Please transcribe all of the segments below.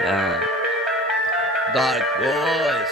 yeah. Dark Boys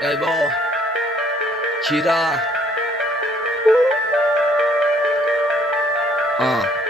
É bom Tirar Ah uh.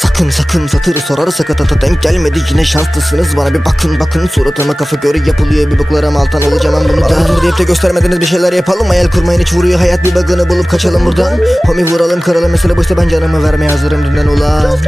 Sakın sakın satırı sorarı sakatata denk gelmedi. Yine şanslısınız Bana bir bakın bakın. Suratıma kafa göre yapılıyor bir boklara maltan olacağım ben bunu da Dur deyip de göstermediniz. Bir şeyler yapalım hayal kurmayın. Hiç vuruyor hayat bir bug'ını bulup kaçalım buradan. Homi vuralım kıralım mesele buysa ben canımı vermeye hazırım dünden ulan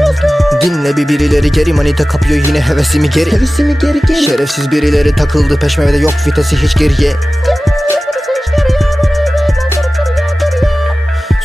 Dinle bir birileri geri manita kapıyor yine hevesimi geri. Hevesimi geri geri. Şerefsiz birileri takıldı peşime ve de yok vitesi hiç geriye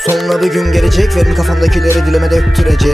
Sonra bir gün gelecek verin kafamdakileri dileme döktürecek.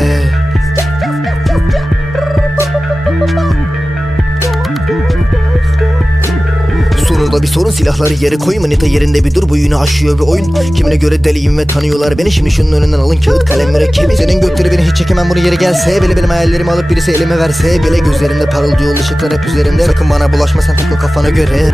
Sonunda bir sorun silahları yere koy manita yerinde bir dur bu yine aşıyor bir oyun. Kimine göre deliyim ve tanıyorlar beni. Şimdi şunun önünden alın kağıt kalem mürekkebi Senin götleri beni hiç çekemem bunu yeri gelse bile benim hayallerimi alıp birisi elime verse bile Gözlerimde parıldıyor ışıklar hep üzerimde. Sakın bana bulaşma sen Takıl kafana göre.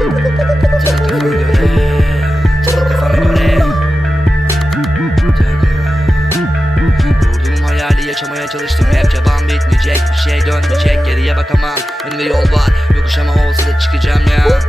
Çalıştım. Hep çabam bitmeyecek bir şey dönmeyecek. Geriye bakamam önümde yol var. Yokuş ama olsa da çıkacağım ya.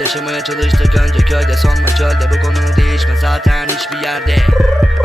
Yaşamaya çalıştık önce köyde sonra çölde. Bu konu değişmez zaten hiçbir yerde.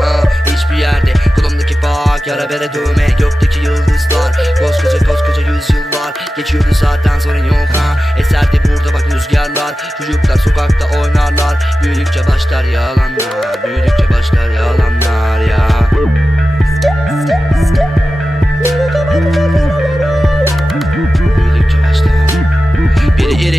Aa, hiçbir yerde. Kolumdaki bak yara bere dövme. Gökteki yıldızlar. Koskoca koskoca yüzyıllar. Geçiyordu zaten sorun yok ha. Eserdi burada bak rüzgarlar. Çocuklar sokakta oynarlar. Büyüdükçe başlar yalanlar. Büyüdükçe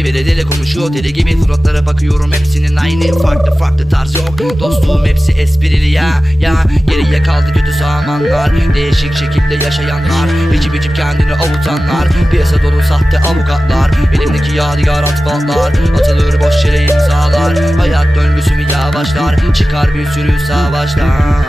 deli konuşuyor deli gibi suratlara bakıyorum. Hepsinin aynı farklı farklı tarz yok. Dostluğum hepsi esprili ya ya. Geriye kaldı kötü zamanlar Değişik şekilde yaşayanlar. Biçip biçip kendini avutanlar Piyasa dolu sahte avukatlar. Elimdeki yadigar atfatlar Atılır boş yere imzalar. Hayat döngüsü mü yavaşlar Çıkar bir sürü savaşlar.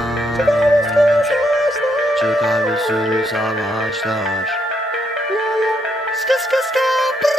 Çıkar bir sürü savaşlar. Skı skı skı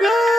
No!